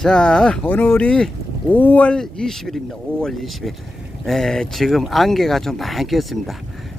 자, 오늘이 5월 20일입니다. 5월 20일. 에, 지금 안개가 좀 많이 꼈습니다.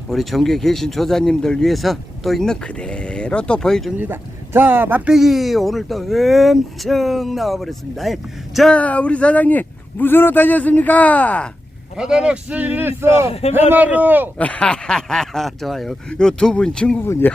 우리 전국에 계신 조사님들 위해서 또 있는 그대로 또 보여줍니다. 자, 맛배기 오늘 또 엄청 나와버렸습니다. 자, 우리 사장님, 무슨 옷 하셨습니까? 바다낚시 114 해마루 좋아요. 요 두 분 친구분이야.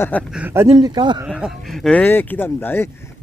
아닙니까? 예, 기답니다.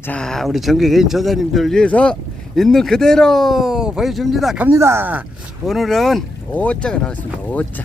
자, 우리 전국에 계신 조사님들 위해서 있는 그대로 보여줍니다. 갑니다. 오늘은 5자가 나왔습니다. 5자.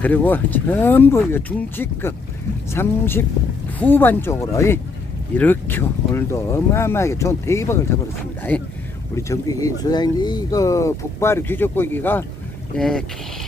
그리고 전부 이 중치급 30 후반 쪽으로 이렇게 오늘도 어마어마하게 좋은 대박을 잡아줬습니다. 우리 전국에 계신 조사님들이 이거 북발 귀족고기가 예,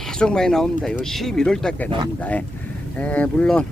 계속 많이 나옵니다. 요 11월 달까지 나옵니다. 예. 예, 물론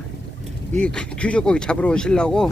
이 귀족고기 잡으러 오시려고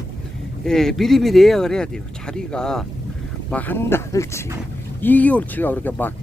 예, 미리미리 예약을 해야 돼요. 자리가 막 한 달치, 2개월치가 그렇게 막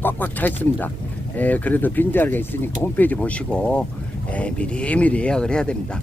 꽉꽉 차 있습니다. 예, 그래도 빈자리가 있으니까 홈페이지 보시고 예, 미리미리 예약을 해야 됩니다.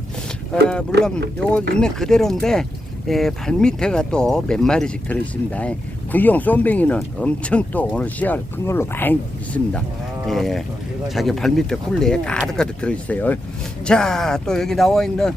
어, 물론 요거 있는 그대로인데 예, 발밑에가 또 몇 마리씩 들어있습니다. 예, 구형 쏨뱅이는 엄청 또 오늘 씨알 큰 걸로 많이 있습니다. 예, 자기 발밑에 쿨레에 가득가득 들어있어요. 자, 또 여기 나와 있는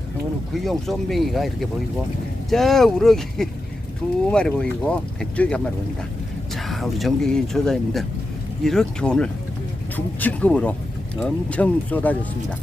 구형 쏨뱅이가 이렇게 보이고, 자, 우럭이 두 마리 보이고, 백조기 한 마리 보입니다. 자, 우리 정경인 조사입니다. 이렇게 오늘 중치급으로 엄청 쏟아졌습니다.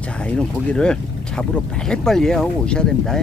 자, 이런 고기를 잡으러 빨리빨리 예약하고 오셔야 됩니다.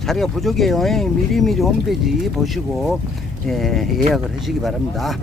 자리가 부족해요. 미리미리 홈페이지 보시고 예, 예약을 하시기 바랍니다.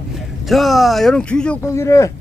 자, 여러분 귀족 고기를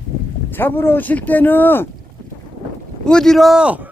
잡으러 오실 때는 어디로?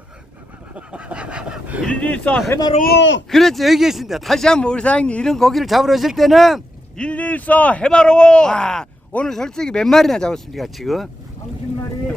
114 해마루 그렇죠, 여기 계신다. 다시 한번 우리 사장님 이런 고기를 잡으러 오실 때는 114 해마루 와, 오늘 솔직히 몇 마리나 잡았습니까, 지금? 30마리.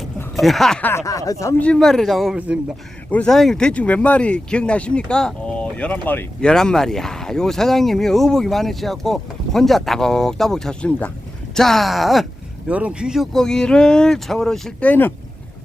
30마리를 잡아봤습니다. 우리 사장님 대충 몇 마리 기억나십니까? 어 11마리 11마리. 야, 요 사장님이 어복이 많으셔갖고 혼자 따복따복 잡습니다. 자, 요런 귀족고기를 잡으러 오실 때는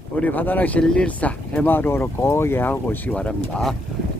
우리 바다낚시 114 해마로로 고개 하고 오시기 바랍니다.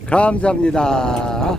감사합니다.